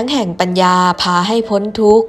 งแห่งปัญญาพาให้พ้นทุกข์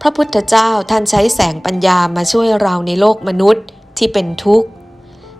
พระพุทธเจ้าท่านใช้แสงปัญญามาช่วยเราในโลกมนุษย์ที่เป็นทุกข์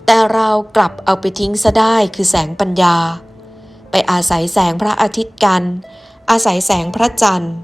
แต่เรากลับเอาไปทิ้งซะได้คือแสงปัญญา ไปอาศัยแสงพระอาทิตย์กัน อาศัยแสงพระจันทร์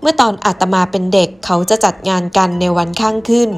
เมื่อตอนอาตมาเป็นเด็กเขาจะจัดงานกันในวันข้างขึ้น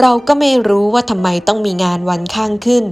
เราก็ไม่รู้ว่าทำไมต้องมีงานวันข้างขึ้น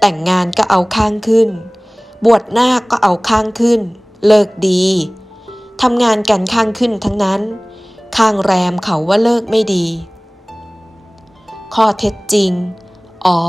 แต่งงานก็เอาข้างขึ้น บวชนาคก็เอาข้างขึ้น เลิกดีทำงานกันข้างขึ้นทั้งนั้น ข้างแรมเขาว่าเลิกไม่ดี ข้อเท็จจริง อ๋อ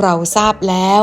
เราทราบแล้ว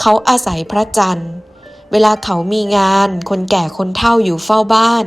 เขาอาศัยพระจันทร์ เวลาเขามีงานคนแก่คนเฒ่าอยู่เฝ้าบ้าน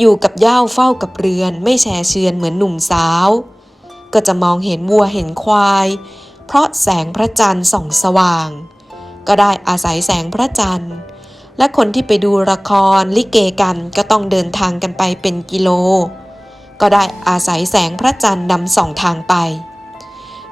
อยู่กับย่าเฝ้ากับเรือน ไม่แชร์เชือนเหมือนหนุ่มสาว ก็จะมองเห็นวัวเห็นควาย เพราะแสงพระจันทร์ส่องสว่าง ก็ได้อาศัยแสงพระจันทร์ และคนที่ไปดูละครลิเกกันก็ต้องเดินทางกันไปเป็นกิโล ก็ได้อาศัยแสงพระจันทร์นำส่องทางไป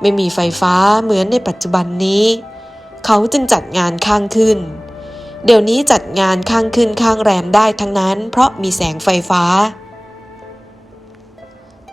ไม่มีไฟฟ้าเหมือนในปัจจุบันนี้ เขาจึงจัดงานข้างขึ้น เดี๋ยวนี้จัดงานข้างขึ้นข้างแรมได้ทั้งนั้น เพราะมีแสงไฟฟ้า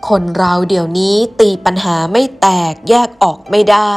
คนเราเดี๋ยวนี้ตีปัญหาไม่แตกแยกออกไม่ได้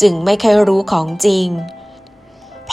จึงไม่เคยรู้ของจริง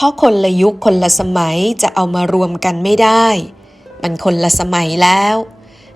เพราะคนละยุคคนละสมัยจะเอามารวมกันไม่ได้ มันคนละสมัยแล้ว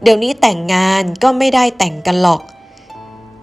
เดี๋ยวนี้แต่งงานก็ไม่ได้แต่งกันหรอก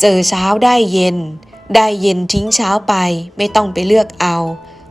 เจอเช้าได้เย็น ได้เย็นทิ้งเช้าไปไม่ต้องไปเลือกเอา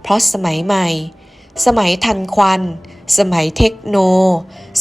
เพราะสมัยใหม่ สมัยทันควัน สมัยเทคโน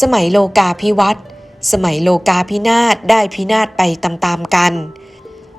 สมัยโลกาภิวัตน์สมัยโลกาพินาศได้พินาศไปตามๆกัน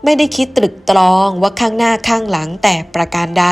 ไม่ได้คิดตรึกตรองว่าข้างหน้าข้างหลังแต่ประการใด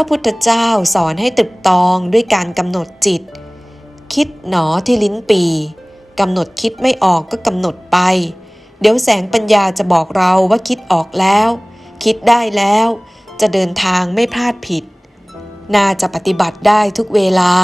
ระพุทธเจ้าสอนให้ตึกตองด้วยการกำหนดจิต คิดหนอที่ลิ้นปีกำหนดคิดไม่ออกก็กำหนดไป เดี๋ยวแสงปัญญาจะบอกเราว่าคิดออกแล้ว คิดได้แล้ว จะเดินทางไม่พลาดผิด น่าจะปฏิบัติได้ทุกเวลา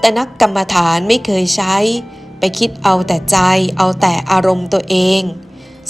แต่นักกรรมฐานไม่เคยใช้ ไปคิดเอาแต่ใจ เอาแต่อารมณ์ตัวเอง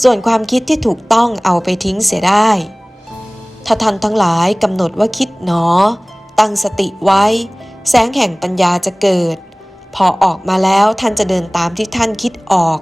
ส่วนความคิดที่ถูกต้องเอาไปทิ้งเสียได้ ถ้าท่านทั้งหลายกำหนดว่าคิดหนอ ตั้งสติไว้ แสงแห่งปัญญาจะเกิด พอออกมาแล้วท่านจะเดินตามที่ท่านคิดออก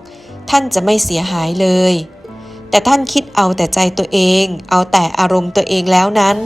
ท่านจะไม่เสียหายเลย แต่ท่านคิดเอาแต่ใจตัวเอง เอาแต่อารมณ์ตัวเองแล้วนั้น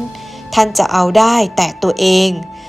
ท่านจะเอาได้แต่ตัวเอง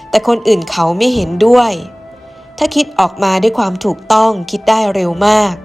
แต่คนอื่นเขาไม่เห็นด้วย ถ้าคิดออกมาด้วยความถูกต้องคิดได้เร็วมาก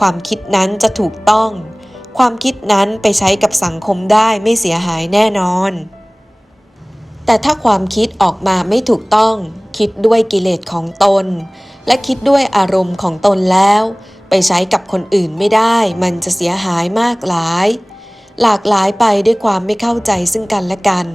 ความคิดนั้นจะถูกต้อง ความคิดนั้นไปใช้กับสังคมได้ไม่เสียหายแน่นอน แต่ถ้าความคิดออกมาไม่ถูกต้อง คิดด้วยกิเลสของตน และคิดด้วยอารมณ์ของตนแล้ว ไปใช้กับคนอื่นไม่ได้ มันจะเสียหายมากหลาย หลากหลายไปด้วยความไม่เข้าใจซึ่งกันและกัน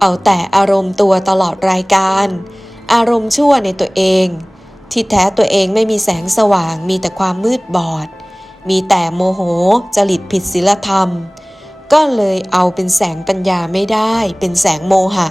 เอาแต่อารมณ์ตัวตลอดรายการ อารมณ์ชั่วในตัวเอง ที่แท้ตัวเองไม่มีแสงสว่างมีแต่ความมืดบอด มีแต่โมโหจริตผิดศีลธรรม ก็เลยเอาเป็นแสงปัญญาไม่ได้ เป็นแสงโมหะ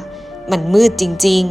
มันมืดจริง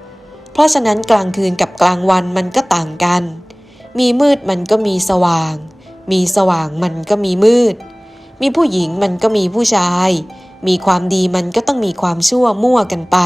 ๆ เพราะฉะนั้นกลางคืนกับกลางวันมันก็ต่างกัน มีมืดมันก็มีสว่าง มีสว่างมันก็มีมืด มีผู้หญิงมันก็มีผู้ชาย มีความดีมันก็ต้องมีความชั่วมั่วกันไป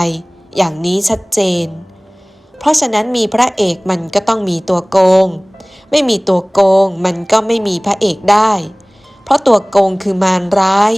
อย่างนี้ชัดเจน เพราะฉะนั้นมีพระเอกมันก็ต้องมีตัวโกง ไม่มีตัวโกงมันก็ไม่มีพระเอกได้ เพราะตัวโกงคือมารร้าย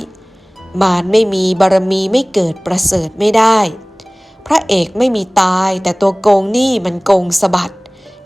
มารไม่มีบารมีไม่เกิดประเสริฐไม่ได้ พระเอกไม่มีตายแต่ตัวโกงนี่มันโกงสะบัด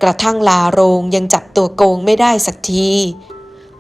กระทั่งลาโรงยังจับตัวโกงไม่ได้สักที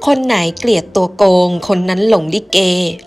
คนไหนเกลียดตัวโกง คนนั้นหลงลิเก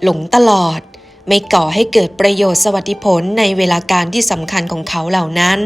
หลงตลอด ไม่ก่อให้เกิดประโยชน์สวัสดิผลในเวลาการที่สำคัญของเขาเหล่านั้น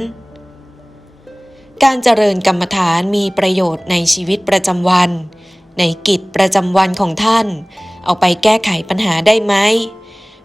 การเจริญกรรมฐานมีประโยชน์ในชีวิตประจำวัน ในกิจประจำวันของท่าน เอาไปแก้ไขปัญหาได้ไหม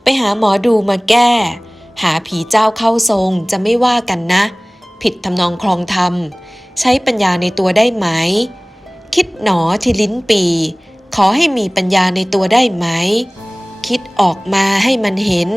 ไปหาหมอดูมาแก้ หาผีเจ้าเข้าทรงจะไม่ว่ากันนะ ผิดทำนองคลองธรรม ใช้ปัญญาในตัวได้ไหม คิดหนอที่ลิ้นปี ขอให้มีปัญญาในตัวได้ไหม คิดออกมาให้มันเห็น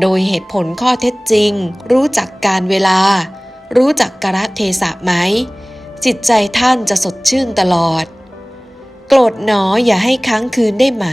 โดยเหตุผลข้อเท็จจริง รู้จักการเวลา รู้จักกระเทศะไหม จิตใจท่านจะสดชื่นตลอด โกรธหนออย่าให้ค้างคืนได้ไหม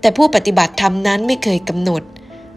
แต่ผู้ปฏิบัติธรรมนั้นไม่เคยกำหนด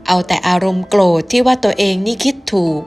เอาแต่อารมณ์โกรธที่ว่าตัวเองนี่คิดถูก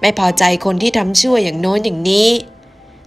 ไม่พอใจคนที่ทำชั่วอย่างโน้นอย่างนี้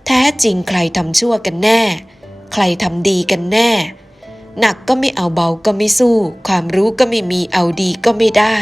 แท้จริงใครทำชั่วกันแน่ ใครทำดีกันแน่ หนักก็ไม่เอาเบาก็ไม่สู้ ความรู้ก็ไม่มีเอาดีก็ไม่ได้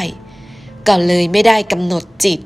ก็เลยไม่ได้กำหนดจิต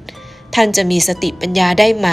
ท่านจะมีสติปัญญาได้ไหม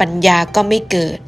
ปัญญาก็ไม่เกิด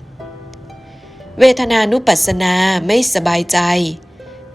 เวทนานุปัสสนาไม่สบายใจ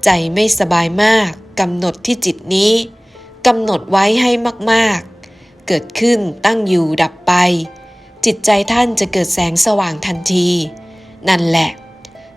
ใจไม่สบายมากกำหนดที่จิตนี้กำหนดไว้ให้มากๆ เกิดขึ้นตั้งอยู่ดับไป จิตใจท่านจะเกิดแสงสว่างทันที นั่นแหละ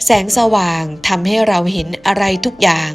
แสงสว่างทำให้เราเห็นอะไรทุกอย่าง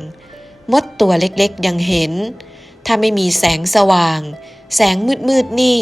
มดตัวเล็กๆยังเห็น ถ้าไม่มีแสงสว่าง แสงมืดๆนี่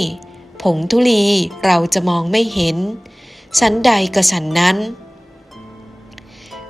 ผงธุลีเราจะมองไม่เห็น ชั้นใดก็ฉันนั้น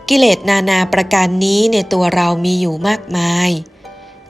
กิเลสนานาประการนี้ในตัวเรามีอยู่มากมาย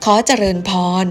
ขอเจริญพร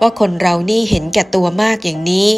ว่าคนเรานี่เห็นแก่ตัวมากอย่างนี้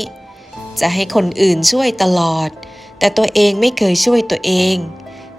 จะให้คนอื่นช่วยตลอด แต่ตัวเองไม่เคยช่วยตัวเอง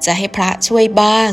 จะให้พระช่วยบ้าง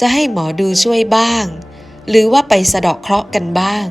จะให้หมอดูช่วยบ้าง หรือว่าไปสะดาะเคราะห์กันบ้าง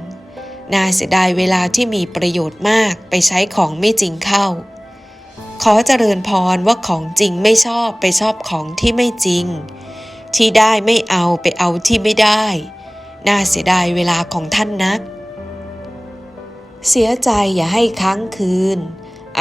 น่าเสียดายเวลาที่มีประโยชน์มากไปใช้ของไม่จริงเข้า ขอเจริญพรว่าของจริงไม่ชอบไปชอบของที่ไม่จริง ที่ได้ไม่เอาไปเอาที่ไม่ได้ น่าเสียดายเวลาของท่านนัก เสียใจอย่าให้ค้างคืน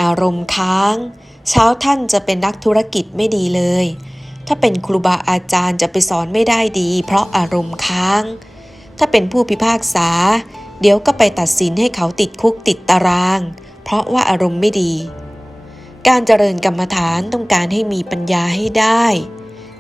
อารมณ์ค้าง เช้าท่านจะเป็นนักธุรกิจไม่ดีเลย ถ้าเป็นครูบาอาจารย์จะไปสอนไม่ได้ดี เพราะอารมณ์ค้าง ถ้าเป็นผู้พิพากษา เดี๋ยวก็ไปตัดสินให้เขาติดคุกติดตาราง เพราะว่าอารมณ์ไม่ดี การเจริญกรรมฐานต้องการให้มีปัญญาให้ได้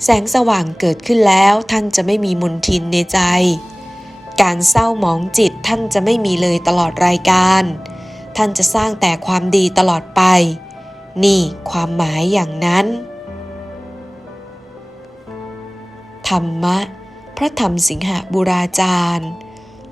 แสงสว่างเกิดขึ้นแล้วท่านจะไม่มีมนทินในใจ การเศร้าหมองจิตท่านจะไม่มีเลยตลอดรายการ ท่านจะสร้างแต่ความดีตลอดไป นี่ความหมายอย่างนั้น ธรรมะ พระธรรมสิงหบุราจารย์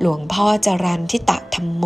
หลวงพ่อจรันทิตะธรรมโม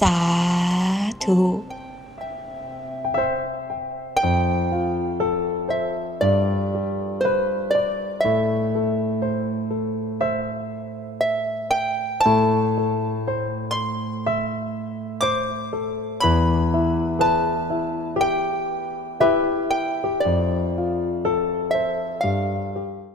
สาธุ